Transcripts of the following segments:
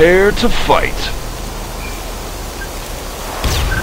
Prepare to fight.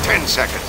Ten seconds.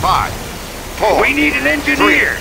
Five, four, We need an engineer.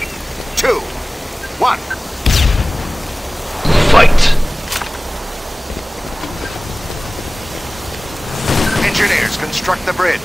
two, one. Fight! Engineers construct the bridge.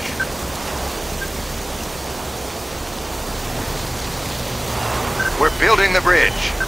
We're building the bridge.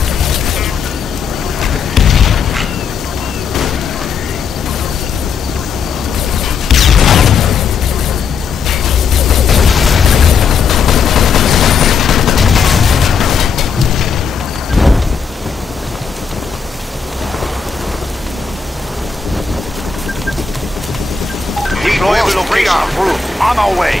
On our way.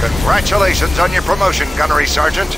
Congratulations on your promotion, Gunnery Sergeant.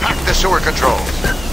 Hack the sewer controls.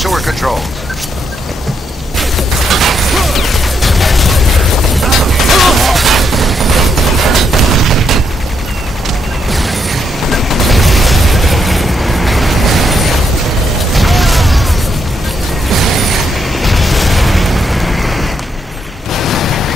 Sewer controls.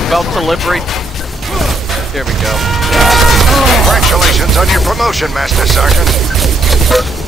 About to liberate. There we go. Congratulations on your promotion, Master Sergeant.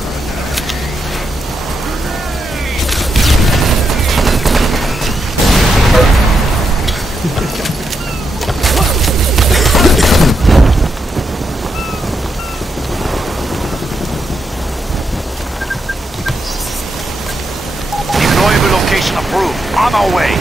Location approved. On our way.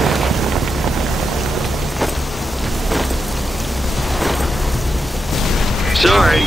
Sorry.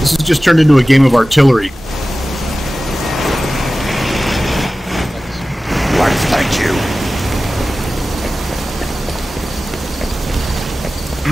This has just turned into a game of artillery. Why, thank you.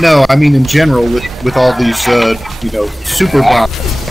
No, I mean in general with with all these uh, you know super bombs.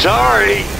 Sorry.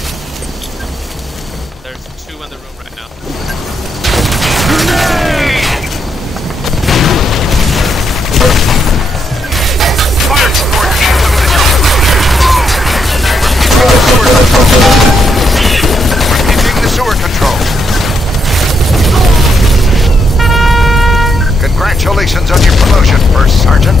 Congratulations on your promotion, First Sergeant.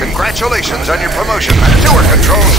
Congratulations on your promotion. Sewer controls.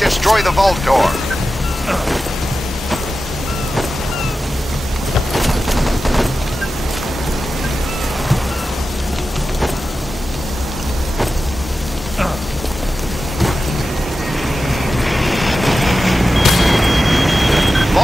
Destroy the vault door.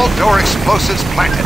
Vault door explosives planted.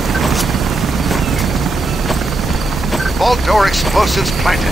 Vault door explosives planted.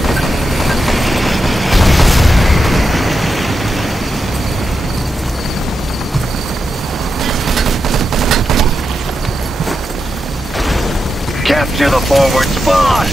Capture the forward spawn!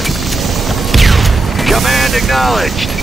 Command acknowledged!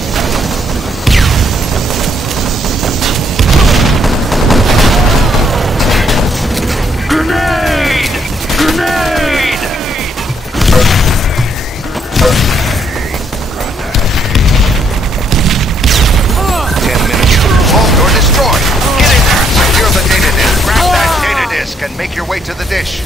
Way to the dish.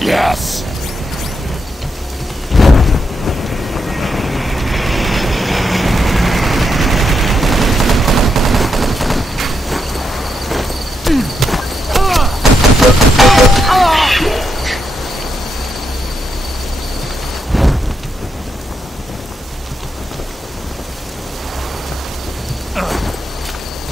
Yes!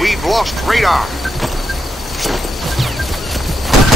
We've lost radar.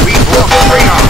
We've lost radar.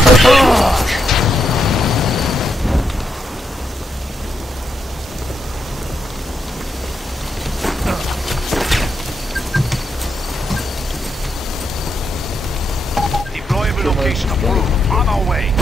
Deployable location approved. On our way.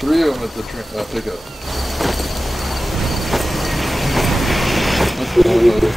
Three of them at the tra- uh, pickup. Let's go with it.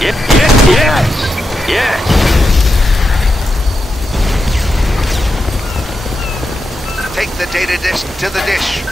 Yes, yes, yes! Take the data disk to the dish.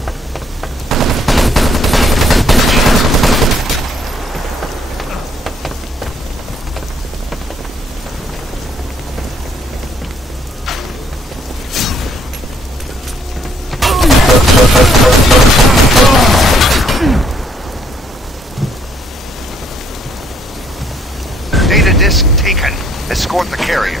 Data disk taken. Escort the carrier.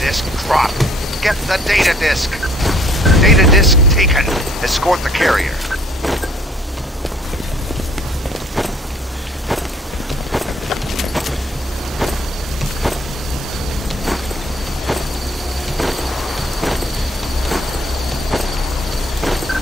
Disk dropped. Get the data disk. Data disk taken. Escort the carrier.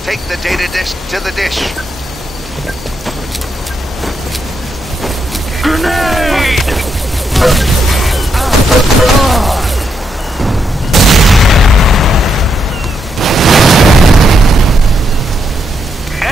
Take the data disk to the dish.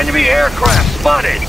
Enemy aircraft spotted!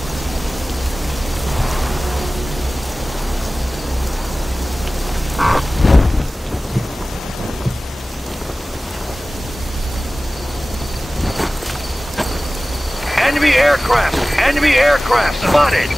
Enemy aircraft! Enemy aircraft spotted!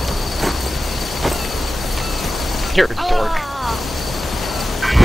You're a dork. Ah.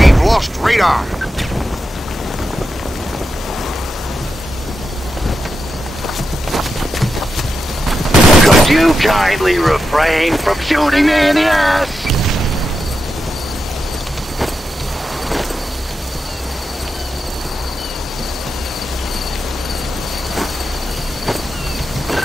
We've lost radar. Could you kindly refrain from shooting me in the ass?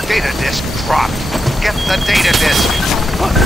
Data disk dropped. Get the data disk.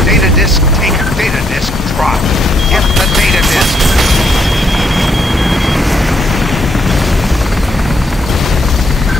Data disk taken. Data disk dropped. Get the data disk.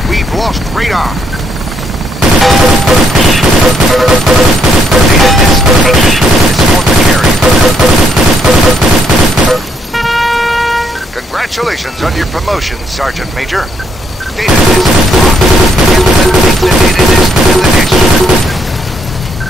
We've lost radar. Data disk taken. Escort the carrier. Congratulations on your promotion, Sergeant Major. Data disk dropped. Get the, the data disk to the dish.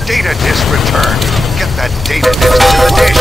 Data disk returned. Get that data disk to the dish.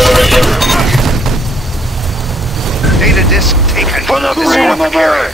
Data disk taken. For the Escort freedom the carrier.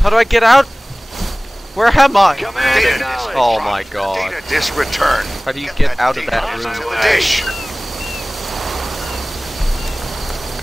How do I get out? Where am I? Command Data Oh my god. Data disk returned. How do you get out of that room? Dish.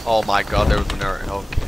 Oh my god, there was an error. Okay.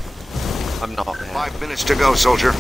I'm not mad. Five minutes to go, soldier.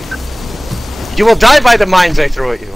You will die by the mines I throw at you.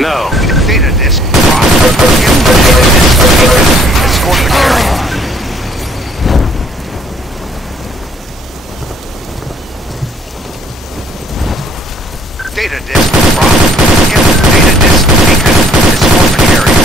No. Data disk dropped. Get the data disk taken. Escort the carrier. Data disk dropped. Get the data disk taken. Escort the carrier.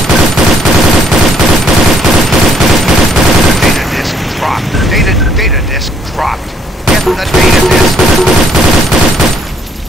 Data disk dropped. Data data disk dropped. Get the data disk.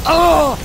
Oh!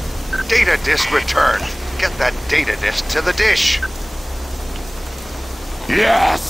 Data disk returned. Get that data disk to the dish. Yes! Yes!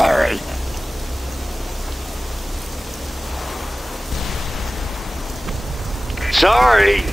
Sorry. Sorry!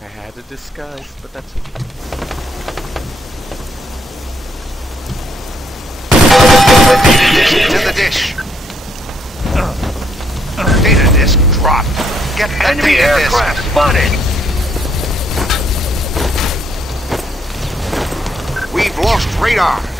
I had a disguise, but that's okay. Data disk to the dish. Data disk dropped. Get the Enemy data aircraft disk. spotted! We've lost radar.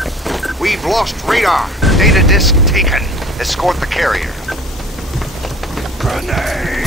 We've lost radar. Data disk taken. Escort the carrier. Grenade!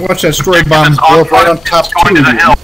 Watch that stray bomb blow up right on top of you.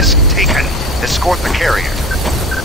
disk taken. Escort the carrier.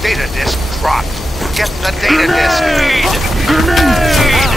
Data disk dropped. Get the data disk. Grenade! Grenade!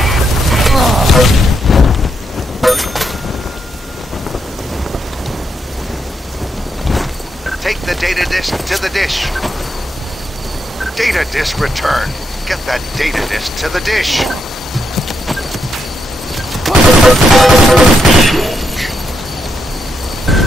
Take the data disk to the dish. Data disk return. Get that data disk to the dish.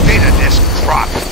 Data disk dropped.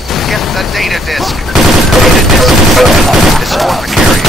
The data disk. Data disk. Escort the carrier.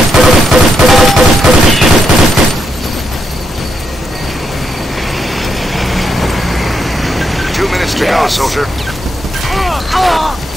Two minutes to go, soldier. Ah.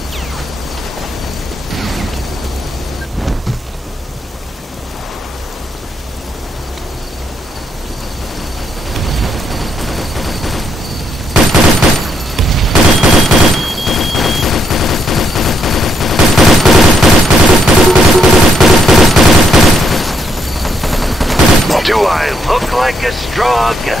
Do I look like a strong? Do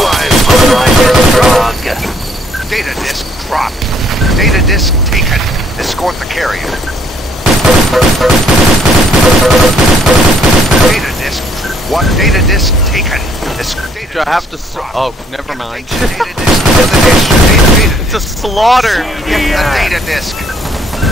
I look like a? Data disk dropped. Data disk taken. Escort the carrier. Data disk. What? Data disk taken. Esc- data Do I have to? oh, never mind. Take data disk to the dish. Data, data It's a slaughter. Get the data disk.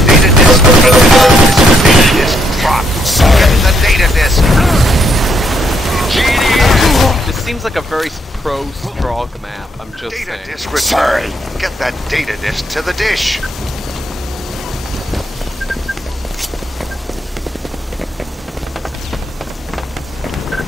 Data disk taken. Esc- Data disk dropped. Get the data disk. This seems like a very pro Strogg map. I'm just Data saying. disk returned. Get that data disk to the dish.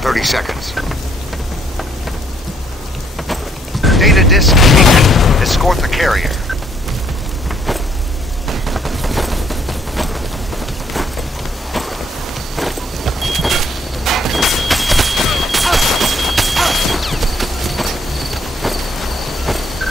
Thirty seconds. Data disk taken. Escort the carrier.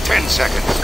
Ten seconds.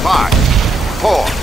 Five, four,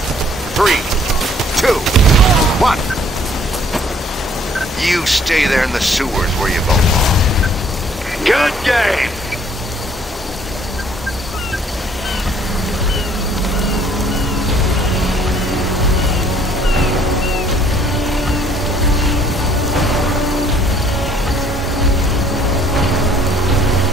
You stay there in the sewers where you belong. Good game.